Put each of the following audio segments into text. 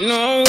No.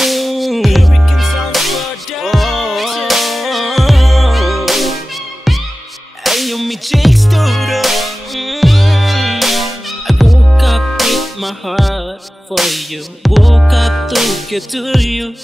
Ayaw me Jakes Todo Mm. I woke up with my heart for you. Woke up to get to you.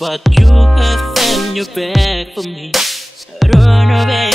But you have turned your back for me. Run away,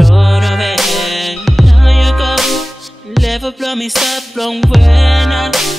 run away. Now you go. Never blow me, stop long when I.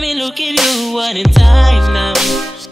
Me look at you one time now.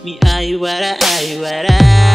Me, I, what I, I.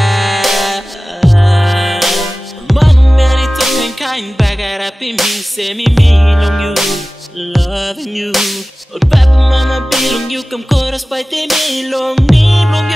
Man, many talking kind back up in me, say me, me, long you, loving you. Or papa, mama, belong you, come chorus, by te me, long me, long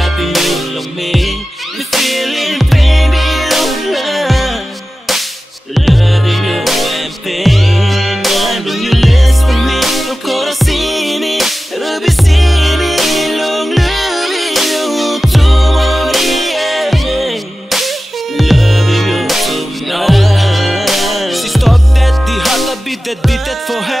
beat that, beat that for her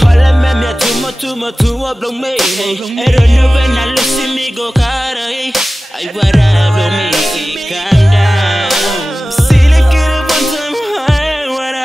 Call her man, me too much, too much, too much, blow me I don't know when I see me go carry. I wanna blow me, calm down. See, it up one time I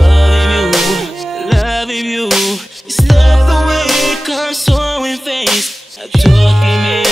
Loving you, loving you. It's love the way it comes so in face. I'm talking me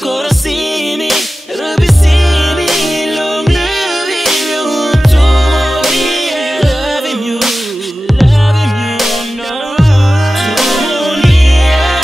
corazzini, rubicini, long living you. Tomorrow yeah, loving you, loving you. No, tomorrow yeah.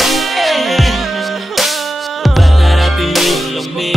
Parar a pillar me,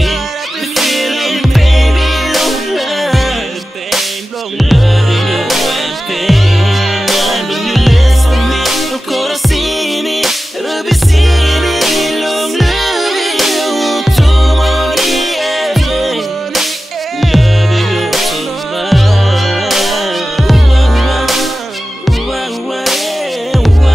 me.